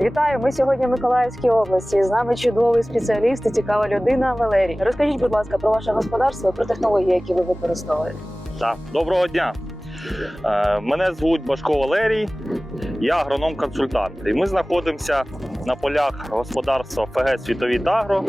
Вітаю! Ми сьогодні в Миколаївській області. З нами чудовий спеціаліст і цікава людина Валерій. Розкажіть, будь ласка, про ваше господарство, про технології, які ви використовуєте. Так, доброго дня. Е, Мене звуть Башко Валерій, я агроном-консультант. І ми знаходимося на полях господарства ФГ Світові Тагро.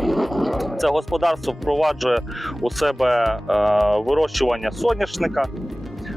Це господарство впроваджує у себе е, вирощування соняшника,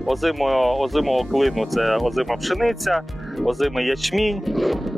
озимого, озимого клину це озима пшениця, озимий ячмінь,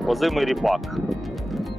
озимий ріпак.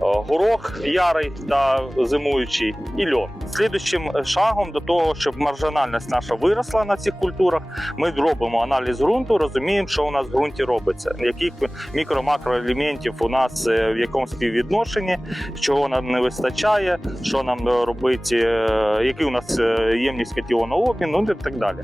Е, Горох ярий та зимуючий і льон. Слідуючим шагом до того, щоб маржинальність наша виросла на цих культурах, ми робимо аналіз ґрунту, розуміємо, що у нас в ґрунті робиться, яких мікро-макроелементів у нас е, в якому співвідношенні, чого нам не вистачає, що нам робити, е, який у нас ємність катіону обміну ну і так далі.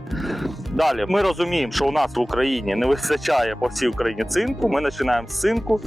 Далі ми розуміємо, що у нас в Україні не вистачає по всій Україні цинку. Ми починаємо з цинку,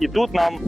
і тут нам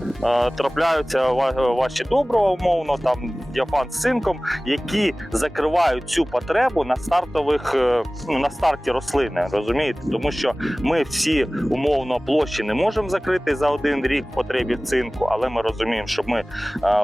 е, трапляються ва- ваші добрива, умовно, там діафан з цинком, які закривають цю потребу на стартових е, ну, на старті рослини. Розумієте, тому що ми всі умовно площі не можемо закрити за один рік в потребі цинку, але ми розуміємо, що ми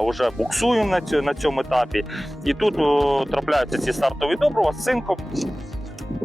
вже буксуємо на цьому етапі. І тут трапляються ці стартові добрива з цинком.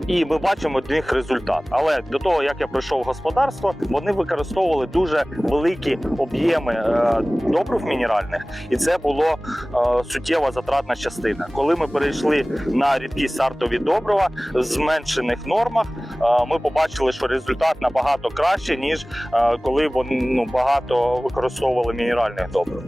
І ми бачимо від них результат. Але до того як я прийшов в господарство, вони використовували дуже великі об'єми е, добрив мінеральних, і це було е, суттєва затратна частина. Коли ми перейшли на рідкі стартові добрива в зменшених нормах, е, ми побачили, що результат набагато краще ніж е, коли вони ну, багато використовували мінеральних добрив.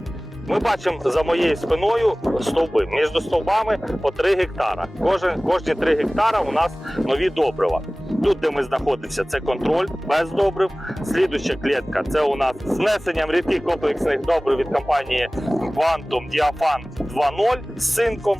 Ми бачимо за моєю спиною стовби. Між стовбами по 3 гектара. Кожен, кожні 3 гектара у нас нові добрива. Тут, де ми знаходимося, це контроль без добрив. Слідуща клітка це у нас з внесенням рідких комплексних добрив від компанії Quantum Diafan 2.0 з цинком.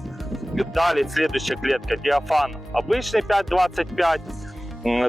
Далі слідуща клітка Diafan обичний 5,25.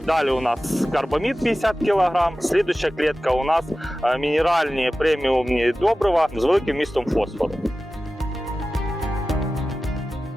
Далі у нас карбамід 50 кг. Слідуща клітка у нас е, мінеральні преміумні добрива з великим містом фосфору.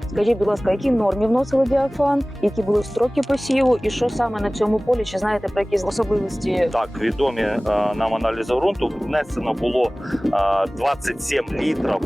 Скажіть, будь ласка, які нормі вносили діафан, які були строки посіву, і що саме на цьому полі? Чи знаєте про якісь особливості? Так, відомі е, нам аналізи ґрунту. Внесено було е, 27 літрів.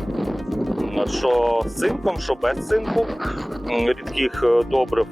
Що з цинком, що без цинку рідких е, добрив.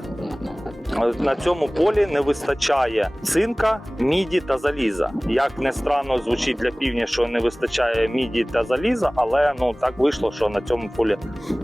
Е, На цьому полі не вистачає цинка, міді та заліза. Як не странно звучить для півдня, що не вистачає міді та заліза, але ну так вийшло, що на цьому полі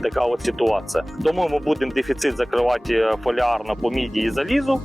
така от ситуація. Тому ми будемо дефіцит закривати е, фоліарно по міді і залізу.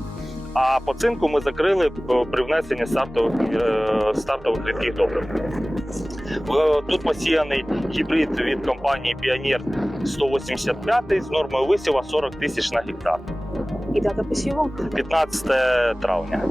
А по цинку ми закрили е, при внесенні стартових, стартових рідких добрив. Тут посіяний гібрид від компанії Піонер 185 з нормою висіва 40 тисяч на гектар. І дата посіву? 15 травня.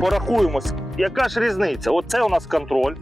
Порахуємо, яка ж різниця? Оце у нас контроль.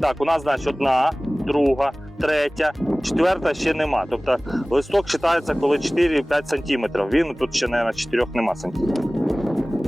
Так, у нас значить одна, друга, третя, четверта ще нема. Тобто листок читається коли 4-5 см. Він тут ще, мабуть, 4 нема сантиметрів.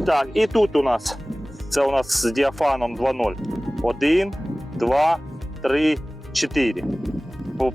Так, і тут у нас це у нас з діафаном 2.0. Один, два, три, чотири.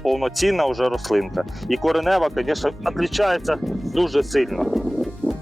Повноцінна вже рослинка. І коренева, звісно, відрізняється дуже сильно.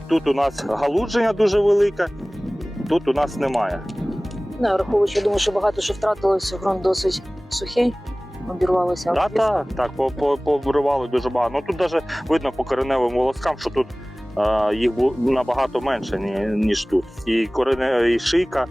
Тут у нас галудження дуже велике, тут у нас немає. Не враховуючи, я думаю, що багато що втратилося, ґрунт досить сухий, обірвалося. Так, так, так, по- по- пообривали дуже багато. Ну тут навіть видно по кореневим волоскам, що тут їх бу- набагато менше, ніж тут. І коренева, і шийка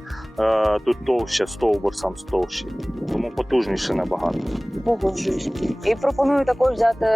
тут товще, стовбур сам товщий. Тому потужніше набагато. Погоджуюсь. І пропоную також взяти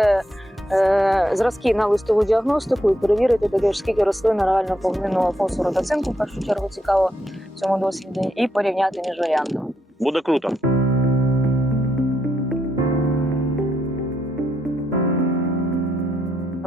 е, зразки на листову діагностику і перевірити таке скільки рослина реально поглинула фосфору та цинку, в першу чергу цікаво в цьому досліді, і порівняти між варіантами. Буде круто.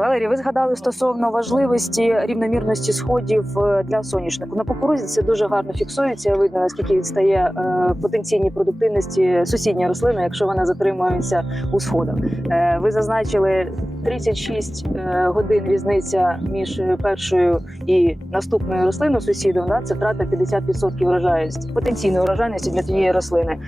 Валерій, ви згадали стосовно важливості рівномірності сходів е, для соняшнику. На кукурузі це дуже гарно фіксується. Видно наскільки відстає е, потенційній продуктивності сусідня рослина, якщо вона затримується у сходах. Е, ви зазначили 36 е, годин різниця між першою і наступною рослиною сусідом. Да? Це втрата 50% врожайності, потенційної врожайності для тієї рослини.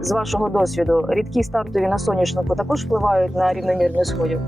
З вашого досвіду, рідкі стартові на соняшнику також впливають на рівномірність сходів.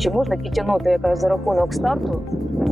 Чи можна підтягнути якраз за рахунок старту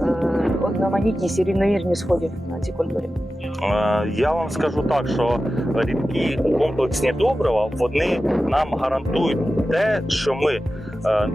е, одноманітність і рівномірні сходів на цій культурі? Е, Я вам скажу так, що рідкі комплексні добрива вони нам гарантують те, що ми е,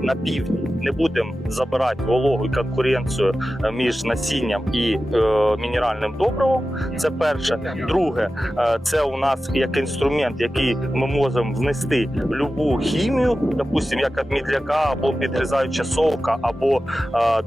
на півдні не будемо забирати вологу і конкуренцію е, між насінням і е, мінеральним добривом. Це перше. Друге, е, це у нас як інструмент, який ми можемо внести любу хімію, допустимо, як мідляка або підрізаюча совка, або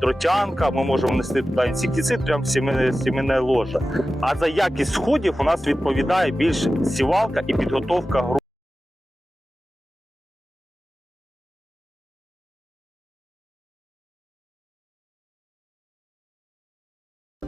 дротянка. Ми можемо внести туди інсектицид, прям сімейне, сімейне ложе. А за якість сходів у нас відповідає більш сівалка і підготовка гру.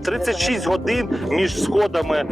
«36 годин між сходами е,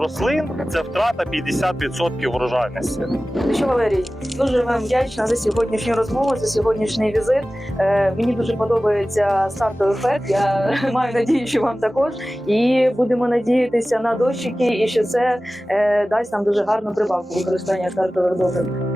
рослин це втрата 50% врожайності. Що, Валерій, дуже вам вдячна за сьогоднішню розмову, за сьогоднішній візит. Е, мені дуже подобається стартовий ефект. Я маю надію, що вам також. І будемо надіятися на дощики, і що це е, дасть нам дуже гарну прибавку використання стартових добрив.